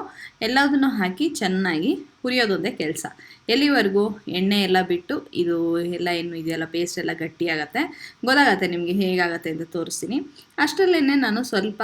ಎಲ್ಲದನ್ನು ಹಾಕಿ ಚೆನ್ನಾಗಿ ಹುರಿಯೋದೊಂದೇ ಕೆಲಸ. ಎಲ್ಲಿವರೆಗೂ ಎಣ್ಣೆ ಎಲ್ಲ ಬಿಟ್ಟು ಇದು ಎಲ್ಲ ಏನು ಇದೆಯಲ್ಲ ಪೇಸ್ಟ್ ಎಲ್ಲ ಗಟ್ಟಿಯಾಗತ್ತೆ ಗೊತ್ತಾಗತ್ತೆ ನಿಮಗೆ ಹೇಗಾಗತ್ತೆ ಅಂತ ತೋರಿಸ್ತೀನಿ. ಅಷ್ಟರಲ್ಲೇ ನಾನು ಸ್ವಲ್ಪ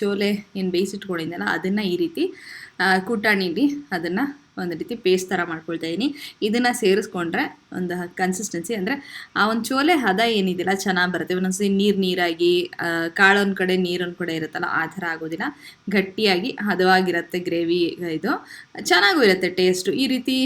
ಚೋಲೆ ಏನು ಬೇಯಿಸಿಟ್ಕೊಂಡಿದ್ದೆಲ್ಲ ಅದನ್ನು ಈ ರೀತಿ ಕುಟಾಣಿಲಿ ಅದನ್ನು ಒಂದು ರೀತಿ ಪೇಸ್ಟ್ ಥರ ಮಾಡ್ಕೊಳ್ತಾ ಇದ್ದೀನಿ ಇದನ್ನು ಸೇರಿಸ್ಕೊಂಡ್ರೆ ಒಂದು ಕನ್ಸಿಸ್ಟೆನ್ಸಿ ಅಂದರೆ ಆ ಒಂದು ಚೋಲೆ ಹದ ಏನಿದೆಯಲ್ಲ ಚೆನ್ನಾಗಿ ಬರುತ್ತೆ. ಒಂದೊಂದ್ಸರಿ ನೀರು ನೀರಾಗಿ ಆ, ಕಾಳು ಒಂದು ಕಡೆ ನೀರೊಂದು ಕಡೆ ಇರುತ್ತಲ್ಲ ಆ ಥರ ಆಗೋದಿಲ್ಲ. ಗಟ್ಟಿಯಾಗಿ ಹದವಾಗಿರುತ್ತೆ ಗ್ರೇವಿ ಇದು. ಚೆನ್ನಾಗೂ ಇರುತ್ತೆ ಟೇಸ್ಟು ಈ ರೀತಿ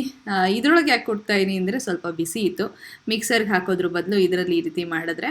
ಇದ್ರೊಳಗೆ ಯಾಕೆ ಕೊಡ್ತಾ ಇದ್ದೀನಿ ಅಂದರೆ ಸ್ವಲ್ಪ ಬಿಸಿ ಇತ್ತು. ಮಿಕ್ಸರ್ಗೆ ಹಾಕೋದ್ರ ಬದಲು ಇದರಲ್ಲಿ ಈ ರೀತಿ ಮಾಡಿದ್ರೆ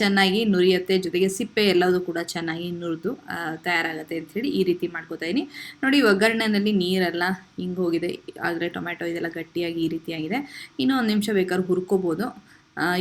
ಚೆನ್ನಾಗಿ ನುರಿಯುತ್ತೆ. ಜೊತೆಗೆ ಸಿಪ್ಪೆ ಎಲ್ಲದೂ ಕೂಡ ಚೆನ್ನಾಗಿ ನುರಿದು ತಯಾರಾಗುತ್ತೆ ಅಂಥೇಳಿ ಈ ರೀತಿ ಮಾಡ್ಕೋತಾ ಇದ್ದೀನಿ ನೋಡಿ ಒಗ್ಗರಣೆಯಲ್ಲಿ ನೀರೆಲ್ಲ ಹಿಂಗೆ ಹೋಗಿದೆ. ಆದರೆ ಟೊಮ್ಯಾಟೊ ಇದೆಲ್ಲ ಗಟ್ಟಿಯಾಗಿ ಈ ರೀತಿಯಾಗಿದೆ. ಇನ್ನೂ ಒಂದು ನಿಮಿಷ ಬೇಕಾದ್ರೆ ಹುರ್ಕೋಬೋದು.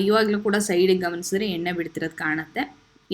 ಇವಾಗಲೂ ಕೂಡ ಸೈಡಿಗೆ ಗಮನಿಸಿದ್ರೆ ಎಣ್ಣೆ ಬಿಡ್ತಿರೋದು ಕಾಣುತ್ತೆ.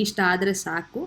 ಇಷ್ಟ ಆದರೆ ಸಾಕು.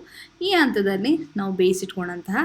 ಈ ಹಂತದಲ್ಲಿ ನಾವು ಬೇಯಿಸಿಟ್ಕೊಂಡಂತಹ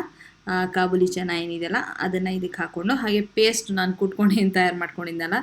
ಕಾಬೂಲಿ ಚೆನ್ನ ಏನಿದೆಯಲ್ಲ, ಅದನ್ನು ಇದಕ್ಕೆ ಹಾಕ್ಕೊಂಡು ಹಾಗೆ ಪೇಸ್ಟ್ ನಾನು ಕುಟ್ಕೊಂಡು ಏನು ತಯಾರು ಮಾಡ್ಕೊಂಡಿದ್ದಲ್ಲ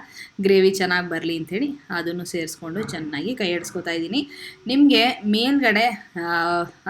ಗ್ರೇವಿ ಚೆನ್ನಾಗಿ ಬರಲಿ ಅಂಥೇಳಿ ಅದನ್ನು ಸೇರಿಸ್ಕೊಂಡು ಚೆನ್ನಾಗಿ ಕೈ ಆಡಿಸ್ಕೊತಾ ಇದ್ದೀನಿ. ನಿಮಗೆ ಮೇಲ್ಗಡೆ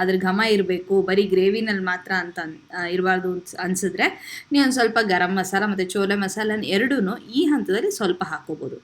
ಅದ್ರ ಘಮ ಇರಬೇಕು, ಬರೀ ಗ್ರೇವಿನಲ್ಲಿ ಮಾತ್ರ ಅಂತ ಇರಬಾರ್ದು ಅನಿಸಿದ್ರೆ ನೀವು ಒಂದು ಸ್ವಲ್ಪ ಗರಂ ಮಸಾಲ ಮತ್ತು ಚೋಲೆ ಮಸಾಲ ಎರಡೂ ಈ ಹಂತದಲ್ಲಿ ಸ್ವಲ್ಪ ಹಾಕೋಬೋದು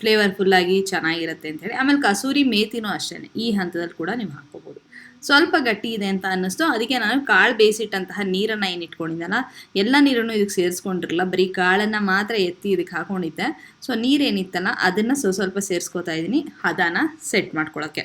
ಫ್ಲೇವರ್ಫುಲ್ಲಾಗಿ ಚೆನ್ನಾಗಿರುತ್ತೆ ಅಂಥೇಳಿ. ಆಮೇಲೆ ಕಸೂರಿ ಮೇತಿನೂ ಅಷ್ಟೇ ಈ ಹಂತದಲ್ಲಿ ಕೂಡ ನೀವು ಹಾಕೋಬೋದು ಸ್ವಲ್ಪ ಗಟ್ಟಿ ಇದೆ ಅಂತ ಅನ್ನಿಸ್ತು. ಅದಕ್ಕೆ ನಾನು ಕಾಳು ಬೇಯಿಸಿಟ್ಟಂತಹ ನೀರನ್ನು ಏನು ಇಟ್ಕೊಂಡಿದ್ದಲ್ಲ ಎಲ್ಲ ನೀರನ್ನು ಇದಕ್ಕೆ ಸೇರಿಸ್ಕೊಂಡಿರಲ್ಲ ಬರೀ ಕಾಳನ್ನು ಮಾತ್ರ ಎತ್ತಿ ಇದಕ್ಕೆ ಹಾಕೊಂಡಿದ್ದೆ. ಸೊ ನೀರೇನಿತ್ತಲ್ಲ ಅದನ್ನು ಸ್ವಲ್ಪ ಸ್ವಲ್ಪ ಸೇರಿಸ್ಕೊತಾ ಇದ್ದೀನಿ. ಹದಾನ ಸೆಟ್ ಮಾಡ್ಕೊಳ್ಳೋಕ್ಕೆ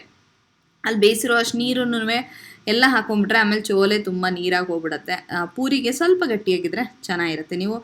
ಅಲ್ಲಿ ಬೇಯಿಸಿರೋ ಅಷ್ಟು ನೀರನ್ನು ಎಲ್ಲ ಹಾಕೊಂಡ್ಬಿಟ್ರೆ ಆಮೇಲೆ ಚೋಲೆ ತುಂಬ ನೀರಾಗಿ ಹೋಗ್ಬಿಡತ್ತೆ. ಪೂರಿಗೆ ಸ್ವಲ್ಪ ಗಟ್ಟಿಯಾಗಿದ್ದರೆ ಚೆನ್ನಾಗಿರುತ್ತೆ. ನೀವು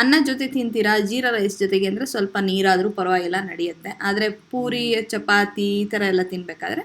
ಅನ್ನ ಜೊತೆ ತಿಂತೀರಾ, ಜೀರಾ ರೈಸ್ ಜೊತೆಗೆ ಅಂದರೆ ಸ್ವಲ್ಪ ನೀರಾದರೂ ಪರವಾಗಿಲ್ಲ, ನಡೆಯುತ್ತೆ. ಆದರೆ ಪೂರಿ, ಚಪಾತಿ ಈ ಥರ ಎಲ್ಲ ತಿನ್ನಬೇಕಾದ್ರೆ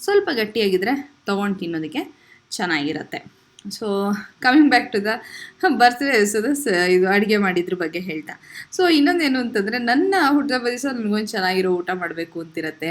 ಸ್ವಲ್ಪ ಗಟ್ಟಿಯಾಗಿದ್ದರೆ ತೊಗೊಂಡು ತಿನ್ನೋದಕ್ಕೆ ಚೆನ್ನಾಗಿರುತ್ತೆ. So coming back to the birthday so ಸ ಇದು ಅಡುಗೆ ಮಾಡಿದ್ರ ಬಗ್ಗೆ ಹೇಳ್ತಾ. ಸೊ ಇನ್ನೊಂದೇನು ಅಂತಂದರೆ, ನನ್ನ ಹುಟ್ಟಿದ ದಿವಸ ನನಗೊಂದು ಚೆನ್ನಾಗಿರೋ ಊಟ ಮಾಡಬೇಕು ಅಂತಿರತ್ತೆ.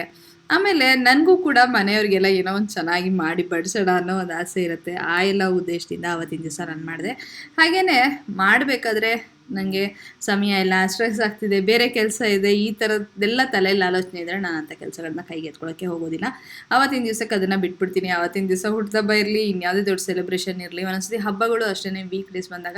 ಆಮೇಲೆ ನನಗೂ ಕೂಡ ಮನೆಯವ್ರಿಗೆಲ್ಲ ಏನೋ ಒಂದು ಚೆನ್ನಾಗಿ ಮಾಡಿ ಬಡಿಸೋಣ ಅನ್ನೋ ಒಂದು ಆಸೆ ಇರುತ್ತೆ. ಆ ಎಲ್ಲ ಉದ್ದೇಶದಿಂದ ಆವತ್ತಿನ ದಿವಸ ನಾನು ಮಾಡಿದೆ. ಹಾಗೆಯೇ ಮಾಡಬೇಕಾದ್ರೆ ನನಗೆ ಸಮಯ ಇಲ್ಲ ಸ್ಟ್ರೆಸ್ ಆಗ್ತಿದೆ ಬೇರೆ ಕೆಲಸ ಇದೆ ಈ ಥರದ್ದೆಲ್ಲ ತಲೆಯಲ್ಲಿ ಆಲೋಚನೆ ಇದ್ದರೆ ನಾನು ಅಂಥ ಕೆಲಸಗಳನ್ನ ಕೈಗೆ ಎತ್ಕೊಳ್ಳೋಕ್ಕೆ ಹೋಗೋದಿಲ್ಲ. ಆವತ್ತಿನ ದಿವಸಕ್ಕೆ ಅದನ್ನು ಬಿಟ್ಬಿಡ್ತೀನಿ ಆವತ್ತಿನ ದಿವಸ ಹುಟ್ಟಿದಬ್ಬ ಇರಲಿ ಇನ್ಯಾವುದೇ ದೊಡ್ಡ ಸೆಲೆಬ್ರೇಷನ್ ಇರಲಿ ಒಂದೊಂದ್ಸತಿ ಹಬ್ಬಗಳು ಅಷ್ಟೇ ವೀಕ್ ಡೇಸ್ ಬಂದಾಗ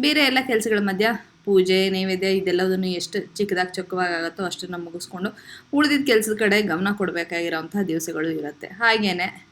ಬೇರೆ ಎಲ್ಲ ಕೆಲಸಗಳ ಮಧ್ಯ ಪೂಜೆ ನೈವೇದ್ಯ ಇದೆಲ್ಲದನ್ನು ಎಷ್ಟು ಚಿಕ್ಕದಾಗಿ ಚೊಕ್ಕವಾಗುತ್ತೋ ಅಷ್ಟನ್ನು ಮುಗಿಸ್ಕೊಂಡು ಉಳಿದಿದ್ದ ಕೆಲಸದ ಕಡೆ ಗಮನ ಕೊಡಬೇಕಾಗಿರೋಂಥ ದಿವಸಗಳು ಇರುತ್ತೆ. ಹಾಗೇನೆ ಆ,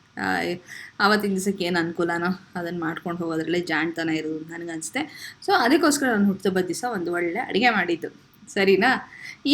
ಆವತ್ತಿನ ದಿವಸಕ್ಕೆ ಏನು ಅನುಕೂಲನೋ ಅದನ್ನು ಮಾಡ್ಕೊಂಡು ಹೋಗೋದ್ರಲ್ಲೇ ಜಾಣ್ತನ ಇರೋದು ನನಗನ್ಸುತ್ತೆ. ಸೊ ಅದಕ್ಕೋಸ್ಕರ ನಾನು ಹುಟ್ಟಿದ ದಿವಸ ಒಂದು ಒಳ್ಳೆ ಅಡುಗೆ ಮಾಡಿದ್ದು. ಸರಿನಾ?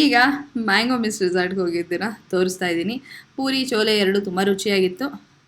ಈಗ ಮ್ಯಾಂಗೋ ಮಿಸ್ ರಿಸಾರ್ಟ್ಗೆ ಹೋಗಿದ್ದೀನ ತೋರಿಸ್ತಾ ಇದ್ದೀನಿ. ಪೂರಿ, ಚೋಲೆ ಎರಡು ತುಂಬ ರುಚಿಯಾಗಿತ್ತು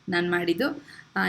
ನಾನು ಮಾಡಿದ್ದು.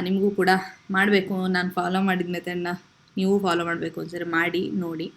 ನಿಮಗೂ ಕೂಡ ಮಾಡಬೇಕು. ನಾನು ಫಾಲೋ ಮಾಡಿದ ಮೆಥಡ್ನ ನೀವು ಫಾಲೋ ಮಾಡಬೇಕು ಒಂದ್ಸರಿ ಮಾಡಿ, ನೋಡಿ.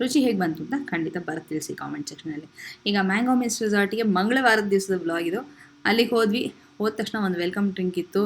ರುಚಿ ಹೇಗೆ ಬಂತು ಅಂತ ಖಂಡಿತ ಬರ, ತಿಳಿಸಿ ಕಾಮೆಂಟ್ ಸೆಕ್ಷನಲ್ಲಿ ಈಗ ಮ್ಯಾಂಗೋ ಮಿಸ್ ರೆಸಾರ್ಟಿಗೆ ಮಂಗಳವಾರದ ದಿವಸದ ಬ್ಲಾಗ್ ಇದು. ಅಲ್ಲಿಗೆ ಹೋದ್ವಿ. ಹೋದ ತಕ್ಷಣ ಒಂದು ವೆಲ್ಕಮ್ ಡ್ರಿಂಕ್ ಇತ್ತು.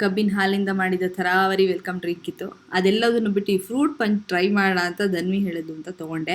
ಕಬ್ಬಿನ ಹಾಲಿಂದ ಮಾಡಿದ ಥರಾವರಿ ವೆಲ್ಕಮ್ ಡ್ರಿಂಕ್ ಇತ್ತು. ಅದೆಲ್ಲದನ್ನು ಬಿಟ್ಟು ಈ ಫ್ರೂಟ್ ಪಂಚ್ ಟ್ರೈ ಮಾಡೋಣ ಅಂತ ಧನ್ವಿ ಹೇಳಿದ್ದು ಅಂತ ತೊಗೊಂಡೆ.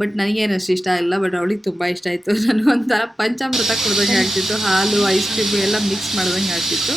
ಬಟ್ ನನಗೇನು ಅಷ್ಟು ಇಷ್ಟ ಇಲ್ಲ ಬಟ್ ಅವಳಿಗೆ ತುಂಬ ಇಷ್ಟ ಆಯಿತು. ನನಗೊಂಥರ ಪಂಚಾಮೃತ ಕೊಡ್ದಂಗೆ ಆಗ್ತಿತ್ತು. ಹಾಲು ಐಸ್ ಕ್ರೀಮ್ ಎಲ್ಲ ಮಿಕ್ಸ್ ಮಾಡ್ದಂಗೆ ಆಗ್ತಿತ್ತು.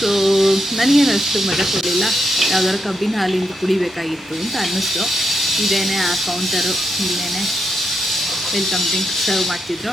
ಸೊ ನನಗೇನು ಅಷ್ಟು ಮಜಾ ಕೊಡಲಿಲ್ಲ. ಯಾವ್ದಾದ್ರು ಕಬ್ಬಿನ ಹಾಲಿಂದ ಕುಡಿಬೇಕಾಗಿತ್ತು ಅಂತ ಅನ್ನಿಸ್ತು. ಇದೇನೆ ಆ ಕೌಂಟರು ಇಲ್ಲೇನೆ ವೆಲ್ಕಮ್ ಡ್ರಿಂಕ್ ಸರ್ವ್ ಮಾಡ್ತಿದ್ರು.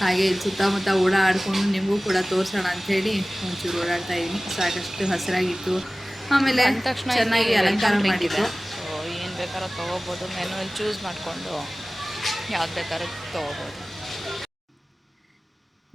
ಹಾಗೆ ಸುತ್ತಮುತ್ತ ಓಡಾಡ್ಕೊಂಡು ನಿಮಗೂ ಕೂಡ ತೋರಿಸೋಣ ಅಂಥೇಳಿ ಒಂಚೂರು ಓಡಾಡ್ತಾ ಇದ್ದೀನಿ ಸಾಕಷ್ಟು ಹಸಿರಾಗಿತ್ತು. ಆಮೇಲೆ ಅಂದ ತಕ್ಷಣ ಚೆನ್ನಾಗಿ ಅಲಂಕಾರ ಮಾಡಿದ್ದು. ಏನು ಬೇಕಾದ್ರೂ ತೊಗೋಬೋದು. ಮೆನುವಲ್ಲಿ ಚೂಸ್ ಮಾಡಿಕೊಂಡು ಯಾವ್ದು ಬೇಕಾದ್ರೂ ತೊಗೋಬೋದು.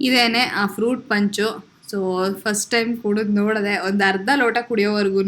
ಇದೇನೆ ಆ fruit punch so first time ಕುಡಿದು ನೋಡಿದೆ ಒಂದು ಅರ್ಧ ಲೋಟ ಕುಡಿಯೋವರೆಗೂ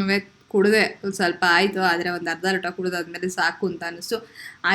ಕುಡಿದೆ ಒಂದು ಸ್ವಲ್ಪ ಆಯಿತು, ಆದರೆ ಒಂದು ಅರ್ಧ ಲೋಟ ಕುಡಿದಾದ್ಮೇಲೆ ಸಾಕು ಅಂತ ಅನ್ನಿಸ್ತು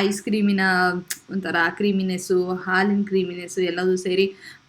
ಐಸ್ ಕ್ರೀಮಿನ ಒಂಥರ ಕ್ರೀಮಿನೆಸ್ಸು ಹಾಲಿನ ಕ್ರೀಮಿನೆಸ್ಸು ಎಲ್ಲದೂ ಸೇರಿ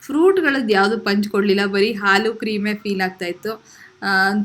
ಫ್ರೂಟ್ಗಳದ್ದು ಯಾವುದು ಪಂಚ್ ಕೊಡಲಿಲ್ಲ, ಬರೀ ಹಾಲು ಕ್ರೀಮೇ ಫೀಲ್ ಆಗ್ತಾಯಿತ್ತು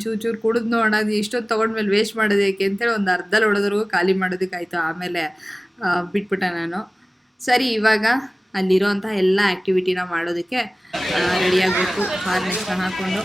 ಚೂರು ಚೂರು ಕುಡಿದು ನೋಡೋಣ ಅದು ಇಷ್ಟೊತ್ತು ತೊಗೊಂಡ್ಮೇಲೆ ವೇಸ್ಟ್ ಮಾಡೋದು ಏಕೆ ಅಂತೇಳಿ ಒಂದು ಅರ್ಧ ಲೋಡದವರೆಗೂ ಖಾಲಿ ಮಾಡೋದಕ್ಕಾಯ್ತು ಆಮೇಲೆ ಬಿಟ್ಬಿಟ್ಟೆ ನಾನು. ಸರಿ, ಇವಾಗ ಅಲ್ಲಿರೋಂಥ ಎಲ್ಲ ಆ್ಯಕ್ಟಿವಿಟಿನ ಮಾಡೋದಕ್ಕೆ ರೆಡಿಯಾಗಬೇಕು ಹಾರ್ನೆಸ್ನ ಹಾಕ್ಕೊಂಡು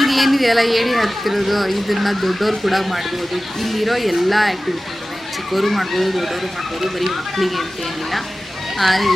ಇದು ಏನಿದೆಯಲ್ಲ ಏಡಿ ಹತ್ತಿರೋದು ಇದನ್ನು ದೊಡ್ಡವರು ಕೂಡ ಮಾಡ್ಬೋದು. ಇಲ್ಲಿರೋ ಎಲ್ಲ ಆ್ಯಕ್ಟಿವಿಟಿ ಚಿಕ್ಕವರು ಮಾಡ್ಬೋದು ದೊಡ್ಡವರು ಮಾಡ್ಬೋದು ಬರೀ ಮಕ್ಕಳಿಗೆ ಅಂತ ಏನಿಲ್ಲ.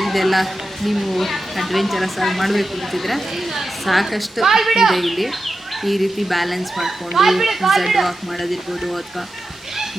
ಇದೆಲ್ಲ ನೀವು ಅಡ್ವೆಂಚರಸ್ ಆಗಿ ಮಾಡಬೇಕು ಅಂತಿದ್ರೆ ಸಾಕಷ್ಟು ಇದೆ ಇಲ್ಲಿ. ಈ ರೀತಿ ಬ್ಯಾಲೆನ್ಸ್ ಮಾಡಿಕೊಂಡು ಝಡ್ ವಾಕ್ ಮಾಡೋದಿರ್ಬೋದು ಅಥವಾ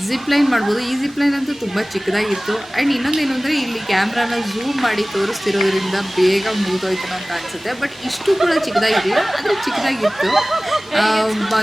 ಜಿಪ್ ಲೈನ್ ಮಾಡ್ಬೋದು. ಈ ಜಿಪ್ ಲೈನ್ ಅಂತೂ ತುಂಬ ಚಿಕ್ಕದಾಗಿತ್ತು. ಆ್ಯಂಡ್ ಇನ್ನೊಂದೇನು ಅಂದರೆ ಇಲ್ಲಿ ಕ್ಯಾಮ್ರಾನ ಝೂಮ್ ಮಾಡಿ ತೋರಿಸ್ತಿರೋದ್ರಿಂದ ಬೇಗ ಮುಗಿದೋಯ್ತು ಅಂತ ಅನಿಸುತ್ತೆ. ಬಟ್ ಇಷ್ಟು ಕೂಡ ಚಿಕ್ಕದಾಗಿರಲಿಲ್ಲ. ಅಂದರೆ ಚಿಕ್ಕದಾಗಿತ್ತು.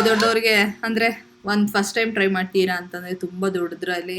ದೊಡ್ಡವ್ರಿಗೆ ಅಂದರೆ ಒಂದು ಫಸ್ಟ್ ಟೈಮ್ ಟ್ರೈ ಮಾಡ್ತೀರಾ ಅಂತಂದರೆ ತುಂಬ ದೊಡ್ಡದ್ರಲ್ಲಿ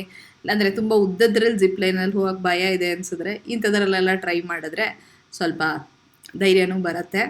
ಅಂದರೆ ತುಂಬ ಉದ್ದದ್ರಲ್ಲಿ ಜಿಪ್ ಲೈನಲ್ಲಿ ಹೋಗೋಕೆ ಭಯ ಇದೆ ಅನಿಸಿದ್ರೆ ಇಂಥದ್ರಲ್ಲೆಲ್ಲ ಟ್ರೈ ಮಾಡಿದ್ರೆ ಸ್ವಲ್ಪ ಧೈರ್ಯನೂ ಬರುತ್ತೆ.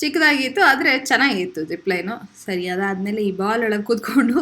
ಚಿಕ್ಕದಾಗಿತ್ತು ಆದರೆ ಚೆನ್ನಾಗಿತ್ತು ಜಿಪ್ ಲೈನು ಸರಿ ಅದಾದಮೇಲೆ ಈ ಬಾಲ್ ಒಳಗೆ ಕೂತ್ಕೊಂಡು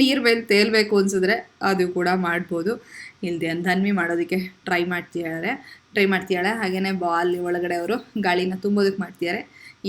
ನೀರು ಮೇಲೆ ತೇಲ್ಬೇಕು ಅನ್ಸಿದ್ರೆ ಅದು ಕೂಡ ಮಾಡ್ಬೋದು. ಇಲ್ಲದೆ ಧನ್ವಿ ಮಾಡೋದಕ್ಕೆ ಟ್ರೈ ಮಾಡ್ತಿದ್ದಾರೆ ಟ್ರೈ ಮಾಡ್ತಿದ್ದಾಳೆ ಹಾಗೆಯೇ ಬಾಲ್ ಒಳಗಡೆ ಅವರು ಗಾಳಿನ ತುಂಬೋದಕ್ಕೆ ಮಾಡ್ತಿದ್ದಾರೆ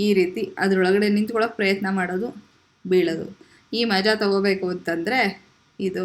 ಈ ರೀತಿ ಅದರೊಳಗಡೆ ನಿಂತ್ಕೊಳ್ಳೋಕೆ ಪ್ರಯತ್ನ ಮಾಡೋದು ಬೀಳೋದು. ಈ ಮಜಾ ತಗೋಬೇಕು ಅಂತಂದರೆ ಇದು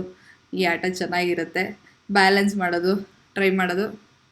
ಈ ಆಟ ಚೆನ್ನಾಗಿರುತ್ತೆ. ಬ್ಯಾಲೆನ್ಸ್ ಮಾಡೋದು ಟ್ರೈ ಮಾಡೋದು,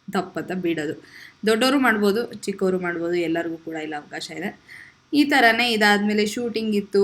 ದಪ್ಪತ್ತ ಬೀಡೋದು ದೊಡ್ಡವರು ಮಾಡ್ಬೋದು ಚಿಕ್ಕವರು ಮಾಡ್ಬೋದು, ಎಲ್ಲರಿಗೂ ಕೂಡ ಇಲ್ಲ ಅವಕಾಶ ಇದೆ. ಈ ಥರನೇ ಇದಾದಮೇಲೆ ಶೂಟಿಂಗ್ ಇತ್ತು.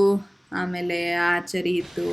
ಆಮೇಲೆ ಆರ್ಚರಿ ಇತ್ತು.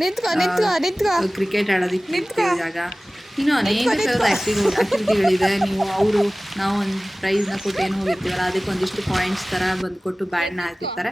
ನಿಂತ್ಕೋ ನಿಂತ್ಕೋ ನಿಂತ್ಕೋ. ಕ್ರಿಕೆಟ್ ಆಡೋದಿಕ್ಕೆ ಇತ್ತು ಇನ್ನು ಅನೇಕ ಥರದ ಆಕ್ಟಿವ್ ಆಕ್ಟಿವಿಟಿಗಳಿದೆ ನೀವು ಅವರು ನಾವು ಒಂದು ಪ್ರೈಸ್ನ ಕೊಟ್ಟು ಏನು ಹೋಗಿರ್ತೀವಲ್ಲ ಅದಕ್ಕೆ ಒಂದಿಷ್ಟು ಪಾಯಿಂಟ್ಸ್ ಥರ ಬಂದು ಕೊಟ್ಟು ಬ್ಯಾಂಡ್ನ ಹಾಕಿರ್ತಾರೆ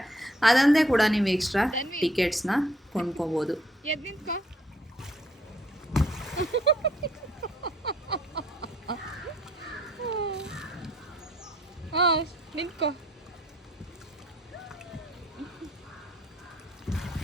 ಅದಲ್ಲದೆ ಕೂಡ ನೀವು ಎಕ್ಸ್ಟ್ರಾ ಟಿಕೆಟ್ಸ್ನ ಕೊಂಡ್ಕೊಬೋದು.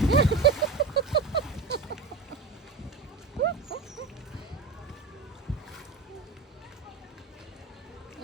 ಎದ್ ನಿಂತ್ಕೋ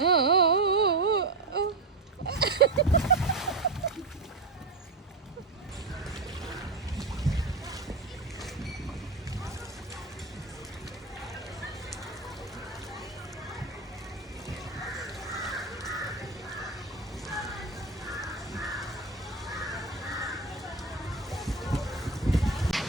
ಹಾಂ ನಿಂತ್ಕೋ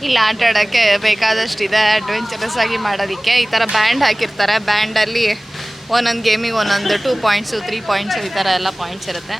ಇಲ್ಲಿ, ಆಟ ಆಡೋಕ್ಕೆ ಬೇಕಾದಷ್ಟಿದೆ. ಅಡ್ವೆಂಚರಸ್ ಆಗಿ ಮಾಡೋದಕ್ಕೆ ಈ ಥರ ಬ್ಯಾಂಡ್ ಹಾಕಿರ್ತಾರೆ. ಬ್ಯಾಂಡಲ್ಲಿ ಒಂದೊಂದು ಗೇಮಿಗೆ ಒಂದೊಂದು ಟೂ ಪಾಯಿಂಟ್ಸು ತ್ರೀ ಪಾಯಿಂಟ್ಸು ಈ ಥರ ಎಲ್ಲ ಪಾಯಿಂಟ್ಸ್ ಇರುತ್ತೆ.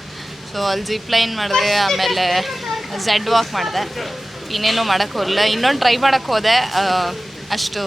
ಸೊ ಅಲ್ಲಿ ಜಿಪ್ ಲೈನ್ ಮಾಡಿದೆ, ಆಮೇಲೆ ಝೆಡ್ ವಾಕ್ ಮಾಡಿದೆ. ಇನ್ನೇನು ಮಾಡೋಕ್ಕೆ ಹೋಗಲಿಲ್ಲ. ಇನ್ನೊಂದು ಟ್ರೈ ಮಾಡೋಕ್ಕೆ ಹೋದೆ. ಅಷ್ಟು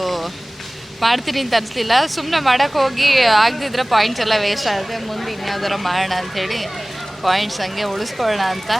ಮಾಡ್ತೀನಿ ಅಂತ ಅನಿಸ್ಲಿಲ್ಲ. ಸುಮ್ಮನೆ ಮಾಡೋಕ್ಕೆ ಹೋಗಿ ಆಗದಿದ್ರೆ ಪಾಯಿಂಟ್ಸ್ ಎಲ್ಲ ವೇಸ್ಟ್ ಆಗುತ್ತೆ ಮುಂದೆ ಇನ್ಯಾವ್ದಾರ ಮಾಡೋಣ ಅಂಥೇಳಿ ಪಾಯಿಂಟ್ಸ್ ಹಂಗೆ ಉಳಿಸ್ಕೊಳ್ಳೋಣ ಅಂತ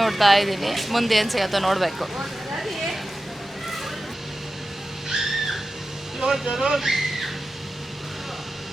ನೋಡ್ತಾ ಇದ್ದೀನಿ ಮುಂದೆ ಏನು ಸಿಗುತ್ತೋ ನೋಡಬೇಕು.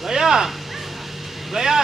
ಗಯಾ ಗಯಾ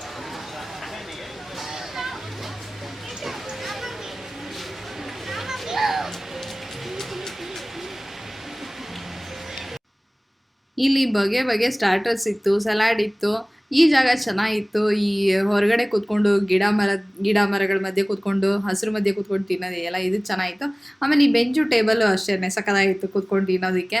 ಇಲ್ಲಿ ಬಗೆ ಬಗೆ ಸ್ಟಾರ್ಟರ್ಸ್ ಇತ್ತು ಸಲಾಡ್ ಇತ್ತು, ಈ ಜಾಗ ಚೆನ್ನಾಗಿತ್ತು, ಈ ಹೊರಗಡೆ ಕೂತ್ಕೊಂಡು ಗಿಡ ಮರ, ಗಿಡ ಮರಗಳ ಮಧ್ಯೆ ಕೂತ್ಕೊಂಡು, ಹಸಿರು ಮಧ್ಯೆ ಕೂತ್ಕೊಂಡು ತಿನ್ನೋದು ಎಲ್ಲ ಇದು ಚೆನ್ನಾಗಿತ್ತು. ಆಮೇಲೆ ಈ ಬೆಂಚು ಟೇಬಲ್ ಅಷ್ಟೇ ಸಕ್ಕದಾಗಿತ್ತು ಕೂತ್ಕೊಂಡು ತಿನ್ನೋದಕ್ಕೆ.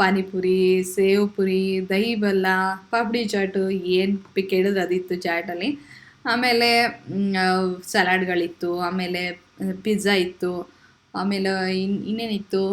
ಪಾನಿಪುರಿ, ಸೇವ್ ಪುರಿ, ದಹಿ ಬಲ್ಲ, ಪಾಪಡಿ ಚಾಟು, ಏನು ಕೇಳಿದ್ರೆ ಅದಿತ್ತು ಚಾಟಲ್ಲಿ ಆಮೇಲೆ ಸಲಾಡ್ಗಳಿತ್ತು ಆಮೇಲೆ, ಪಿಜ್ಜಾ ಇತ್ತು, ಆಮೇಲೆ ಇನ್, ಇನ್ನೇನಿತ್ತು?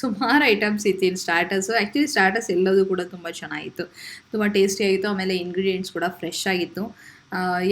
ಸುಮಾರು ಐಟಮ್ಸ್ ಇತ್ತು ಸ್ಟಾರ್ಟರ್ಸು ಆ್ಯಕ್ಚುಲಿ ಸ್ಟಾರ್ಟರ್ಸ್ ಎಲ್ಲದೂ ಕೂಡ ತುಂಬ ಚೆನ್ನಾಗಿತ್ತು. ತುಂಬ ಟೇಸ್ಟಿಯಾಗಿತ್ತು ಆಮೇಲೆ ಇಂಗ್ರೀಡಿಯೆಂಟ್ಸ್ ಕೂಡ ಫ್ರೆಶ್ ಆಗಿತ್ತು.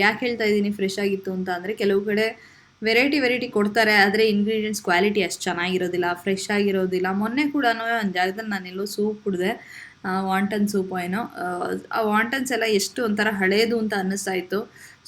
ಯಾಕೆ ಹೇಳ್ತಾ ಇದ್ದೀನಿ ಫ್ರೆಶ್ ಆಗಿತ್ತು ಅಂತ ಅಂದರೆ ಕೆಲವು ಕಡೆ ವೆರೈಟಿ ವೆರೈಟಿ ಕೊಡ್ತಾರೆ, ಆದರೆ ಇಂಗ್ರೀಡಿಯೆಂಟ್ಸ್ ಕ್ವಾಲಿಟಿ ಅಷ್ಟು ಚೆನ್ನಾಗಿರೋದಿಲ್ಲ ಫ್ರೆಶ್ ಆಗಿರೋದಿಲ್ಲ. ಮೊನ್ನೆ ಕೂಡ ಒಂದು ಜಾಗದಲ್ಲಿ ನಾನೆಲ್ಲೋ ಸೂಪ್ ಕುಡಿದೆ ವಾಂಟನ್ ಸೂಪ್ ಏನೋ, ಆ ವಾಂಟನ್ಸ್ ಎಲ್ಲ ಎಷ್ಟು ಒಂಥರ ಹಳೇದು ಅಂತ ಅನ್ನಿಸ್ತಾ ಇತ್ತು.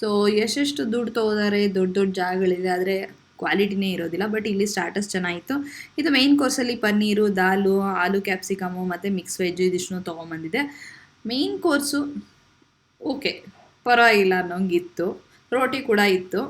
ಸೊ ಎಷ್ಟೆಷ್ಟು ದುಡ್ಡು ತೊಗೋದಾರೆ ದೊಡ್ಡ ದೊಡ್ಡ ಜಾಗಗಳಿದೆ, ಆದರೆ ಕ್ವಾಲಿಟಿನೇ ಇರೋದಿಲ್ಲ ಬಟ್ ಇಲ್ಲಿ ಸ್ಟಾರ್ಟಸ್ ಚೆನ್ನಾಗಿತ್ತು. ಇದು ಮೇಯ್ನ್ ಕೋರ್ಸಲ್ಲಿ ಪನ್ನೀರು, ದಾಲು ಆಲೂ ಕ್ಯಾಪ್ಸಿಕಮು ಮತ್ತು ಮಿಕ್ಸ್ ವೆಜ್ ಇದಿಷ್ಟು ತೊಗೊಂಬಂದಿದೆ ಮೇಯ್ನ್ ಕೋರ್ಸು ಓಕೆ ಪರವಾಗಿಲ್ಲ ಅನ್ನೋಂಗಿತ್ತು. ರೋಟಿ ಕೂಡ ಇತ್ತು.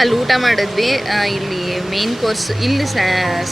ಅಲ್ಲಿ ಊಟ ಮಾಡಿದ್ವಿ. ಇಲ್ಲಿ ಮೇನ್ ಕೋರ್ಸ್ ಇಲ್ಲಿ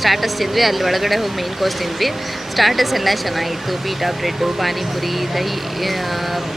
ಸ್ಟಾರ್ಟಸ್ ತಿಂದ್ವಿ. ಅಲ್ಲಿ ಒಳಗಡೆ ಹೋಗಿ ಮೇನ್ ಕೋರ್ಸ್ ತಿಂದ್ವಿ. ಸ್ಟಾರ್ಟಸ್ ಎಲ್ಲ ಚೆನ್ನಾಗಿತ್ತು. ಪೀಟಾ ಬ್ರೆಡ್ಡು, ಪಾನಿಪುರಿ, ದಹಿ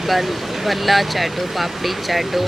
ಬಲ್ ಬಲ್ಲ ಚಾಟು ಪಾಪ್ಡಿ ಚಾಟು,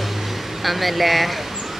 ಆಮೇಲೆ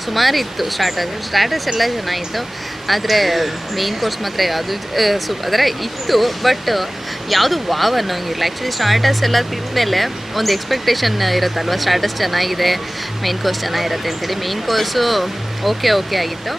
ಸುಮಾರು ಇತ್ತು ಸ್ಟಾರ್ಟರ್ಸ್ ಸ್ಟಾರ್ಟರ್ಸ್ ಎಲ್ಲ ಚೆನ್ನಾಗಿತ್ತು. ಆದರೆ ಮೇನ್ ಕೋರ್ಸ್ ಮಾತ್ರ ಯಾವುದು ಸು ಅಂದರೆ ಇತ್ತು ಬಟ್ ಯಾವುದು ವಾವ್ ಅನ್ನೋಂಗಿಲ್ಲ. ಆ್ಯಕ್ಚುಲಿ ಸ್ಟಾರ್ಟರ್ಸ್ ಎಲ್ಲ ತಿಂದಮೇಲೆ ಒಂದು ಎಕ್ಸ್ಪೆಕ್ಟೇಷನ್ ಇರುತ್ತಲ್ವ? ಸ್ಟಾರ್ಟರ್ಸ್ ಚೆನ್ನಾಗಿದೆ ಮೇನ್ ಕೋರ್ಸ್ ಚೆನ್ನಾಗಿರುತ್ತೆ ಅಂತೇಳಿ. ಮೇನ್ ಕೋರ್ಸು ಓಕೆ ಓಕೆ ಆಗಿತ್ತು.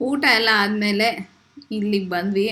ಊಟ ಎಲ್ಲ ಆದಮೇಲೆ ಇಲ್ಲಿಗೆ ಬಂದ್ವಿ.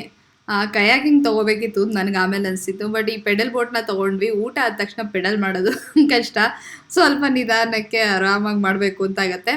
ಕಯಾಕಿಂಗ್ ತಗೋಬೇಕಿತ್ತು ನನಗೆ ಆಮೇಲೆ ಅನಿಸಿತ್ತು. ಬಟ್ ಈ ಪೆಡಲ್ ಬೋಟ್ನ ತೊಗೊಂಡ್ವಿ. ಊಟ ಆದ ತಕ್ಷಣ ಪೆಡಲ್ ಮಾಡೋದು ಕಷ್ಟ. ಸ್ವಲ್ಪ ನಿಧಾನಕ್ಕೆ ಆರಾಮಾಗಿ ಮಾಡಬೇಕು ಅಂತಾಗತ್ತೆ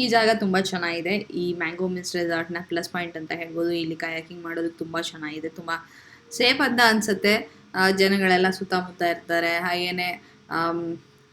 ಈ ಜಾಗ ತುಂಬ ಚೆನ್ನಾಗಿದೆ. ಈ ಮ್ಯಾಂಗೋ ಮಿಸ್ ರೆಸಾರ್ಟ್ನ ಪ್ಲಸ್ ಪಾಯಿಂಟ್ ಅಂತ ಹೇಳ್ಬೋದು. ಇಲ್ಲಿ ಕಯಾಕಿಂಗ್ ಮಾಡೋದಕ್ಕೆ ತುಂಬ ಚೆನ್ನಾಗಿದೆ. ತುಂಬ ಸೇಫ್ ಅಂತ ಅನಿಸುತ್ತೆ. ಜನಗಳೆಲ್ಲ ಸುತ್ತಮುತ್ತ ಇರ್ತಾರೆ. ಹಾಗೇನೆ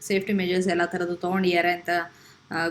ಸೇಫ್ಟಿ ಮೆಜರ್ಸ್ ಎಲ್ಲ ಥರದ್ದು ತೊಗೊಂಡಿದ್ದಾರೆ ಅಂತ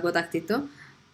ಗೊತ್ತಾಗ್ತಿತ್ತು.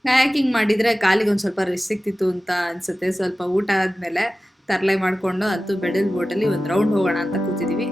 ಕಯಾಕಿಂಗ್ ಮಾಡಿದರೆ ಕಾಲಿಗೆ ಒಂದು ಸ್ವಲ್ಪ ರಿಸ್ಕ್ ಸಿಗ್ತಿತ್ತು ಅಂತ ಅನಿಸುತ್ತೆ. ಸ್ವಲ್ಪ ಊಟ ಆದಮೇಲೆ. ತರಲೆ ಮಾಡಿಕೊಂಡು ಅದು ಬೆಡಲ್ ಬೋಟಲ್ಲಿ ಒಂದು ರೌಂಡ್ ಹೋಗೋಣ ಅಂತ ಕೂತಿದ್ದೀವಿ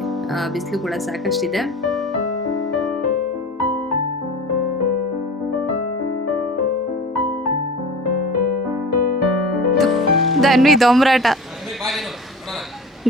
ಬಿಸಿಲು ಕೂಡ ಸಾಕಷ್ಟಿದೆ. ಧನ್ವಿ ದೊಂಬರಾಟ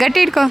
ಗಟ್ಟಿ ಇಟ್ಕೋ.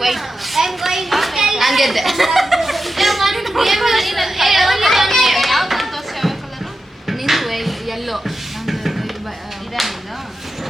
ಕಲರ್ ವೈಟ್ ನಾನು ಗೆದ್ದೆ ನಿಂದು ಎಲ್ಲೋ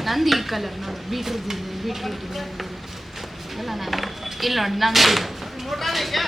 ನಂದು ಈ ಕಲರ್ ನೋಡು. ಬೀಟ್ರೂಟ್ ಇದೆ ಬೀಟ್ರೂಟ್ ಇದೆ ಅಲ್ಲ ನಾನು. ಇಲ್ಲ ನೋಡಿ, ನಂದು ಗೊತ್ತಾಯ್ತಾ?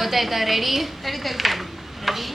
ಗೊತ್ತಾಯ್ತಾ? ರೆಡಿ ರೆಡಿ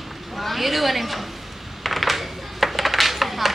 ಇರು ಒಂದು ನಿಮಿಷ. ಹಾಂ.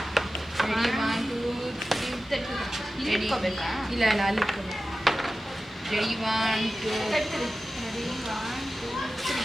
ರೆಡಿ ಮಾಡಿ ರೆಡಿ ಇಲ್ಲ ಇಲ್ಲ ಅಲ್ಲಿ ready one two ready one two three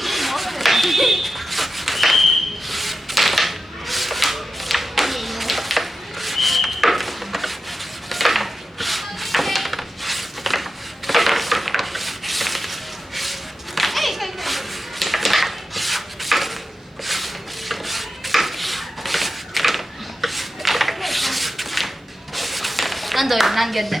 ನಂದು ನಾನು ಗೆದ್ದೆ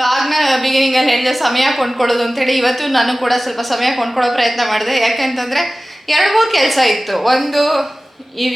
ಲಾಗ್ನ ಬಿಗಿನಿಂಗಲ್ಲಿ ಹೇಳಿದೆ, ಸಮಯ ಕೊಂಡ್ಕೊಳ್ಳೋದು ಅಂತೇಳಿ. ಇವತ್ತು ನಾನು ಕೂಡ ಸ್ವಲ್ಪ ಸಮಯ ಕೊಂಡ್ಕೊಳ್ಳೋ ಪ್ರಯತ್ನ ಮಾಡಿದೆ. ಯಾಕೆಂತಂದರೆ ಎರಡು ಮೂರು ಕೆಲಸ ಇತ್ತು. ಒಂದು, ಈ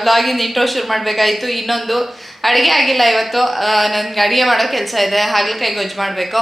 ವ್ಲಾಗಿನ ಇಂಟ್ರೋ ಶುರು ಮಾಡಬೇಕಾಯಿತು. ಇನ್ನೊಂದು, ಅಡುಗೆ ಆಗಿಲ್ಲ ಇವತ್ತು. ನನಗೆ ಅಡುಗೆ ಮಾಡೋ ಕೆಲಸ ಇದೆ. ಹಾಗಲಕಾಯಿ ಗೊಜ್ಜು ಮಾಡಬೇಕು.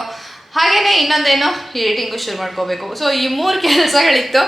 ಹಾಗೆಯೇ ಇನ್ನೊಂದೇನು ಎಡಿಟಿಂಗು ಶುರು ಮಾಡ್ಕೋಬೇಕು. ಸೊ ಈ ಮೂರು ಕೆಲಸಗಳಿತ್ತು.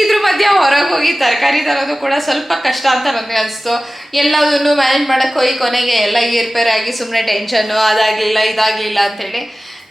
ಇದ್ರ ಮಧ್ಯೆ ಹೊರಗೆ ಹೋಗಿ ತರಕಾರಿ ತರೋದು ಕೂಡ ಸ್ವಲ್ಪ ಕಷ್ಟ ಅಂತ ನನಗೆ ಅನಿಸ್ತು. ಎಲ್ಲದನ್ನು ಮ್ಯಾನೇಜ್ ಮಾಡೋಕ್ಕೆ ಹೋಗಿ ಕೊನೆಗೆ ಎಲ್ಲ ಏರ್ಪೇರ್ ಆಗಿ ಸುಮ್ಮನೆ ಟೆನ್ಷನ್ನು ಅದಾಗಲಿಲ್ಲ, ಇದಾಗಲಿಲ್ಲ ಅಂಥೇಳಿ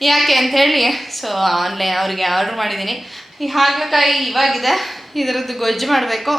ಯಾಕೆ ಅಂಥೇಳಿ ಸೊ ಆನ್ಲೈನ್ ಅವ್ರಿಗೆ ಆರ್ಡ್ರ್ ಮಾಡಿದ್ದೀನಿ ಈ ಹಾಗಲಕಾಯಿ ಇವಾಗಿದೆ. ಇದರದ್ದು ಗೊಜ್ಜು ಮಾಡಬೇಕು.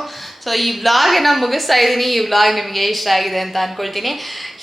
ಸೊ ಈ ವ್ಲಾಗನ್ನ ಮುಗಿಸ್ತಾ ಇದ್ದೀನಿ ಈ ವ್ಲಾಗ್ ನಿಮಗೆ ಇಷ್ಟ ಆಗಿದೆ ಅಂತ ಅಂದ್ಕೊಳ್ತೀನಿ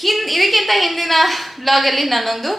ಹಿಂದ್, ಇದಕ್ಕಿಂತ ಹಿಂದಿನ ವ್ಲಾಗಲ್ಲಿ ನಾನೊಂದು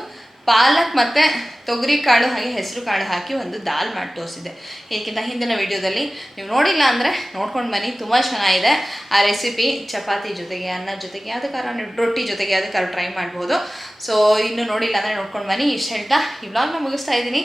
ಪಾಲಕ್ ಮತ್ತು ತೊಗರಿ ಕಾಳು ಹಾಗೆ ಹೆಸರು ಕಾಳು ಹಾಕಿ ಒಂದು ದಾಲ್ ಮಾಡಿ ತೋರಿಸಿದೆ ಇದಕ್ಕಿಂತ ಹಿಂದಿನ ವಿಡಿಯೋದಲ್ಲಿ ನೀವು ನೋಡಿಲ್ಲ ಅಂದರೆ ನೋಡ್ಕೊಂಡು ಬನ್ನಿ. ತುಂಬ ಚೆನ್ನಾಗಿದೆ. ಆ ರೆಸಿಪಿ ಚಪಾತಿ ಜೊತೆಗೆ, ಅನ್ನ ಜೊತೆಗೆ ಯಾವುದಕ್ಕಾರ ರೊಟ್ಟಿ ಜೊತೆಗೆ ಯಾವುದಕ್ಕಾರ ಟ್ರೈ ಮಾಡ್ಬೋದು. ಸೊ ಇನ್ನು ನೋಡಿಲ್ಲ ಅಂದರೆ ನೋಡ್ಕೊಂಡು ಬನ್ನಿ. ಇಷ್ಟು ಹೇಳ್ತಾ ಈ ವ್ಲಾಗ್ನ ಮುಗಿಸ್ತಾ ಇದ್ದೀನಿ.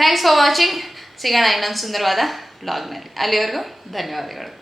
ಥ್ಯಾಂಕ್ಸ್ ಫಾರ್ ವಾಚಿಂಗ್ ಸಿಗೋಣ ಇನ್ನೊಂದು ಸುಂದರವಾದ ವ್ಲಾಗ್ನಲ್ಲಿ ಅಲ್ಲಿವರೆಗೂ ಧನ್ಯವಾದಗಳು.